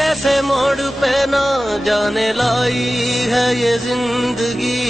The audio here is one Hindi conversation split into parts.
कैसे मोड़ पे ना जाने लाई है ये ज़िंदगी।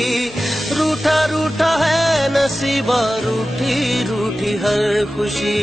रूठा रूठा है नसीबा, रूठी रूठी हर खुशी।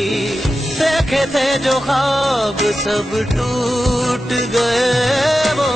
देखे थे जो ख्वाब सब टूट गए वो।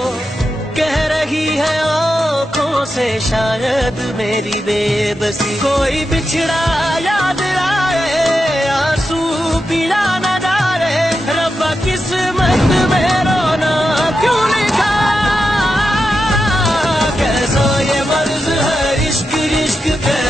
कह रही है आँखों से शायद मेरी बेबसी। कोई बिछड़ा याद आए, आँसू पीड़ा न डाले रब्बा किस्मत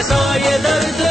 doye dard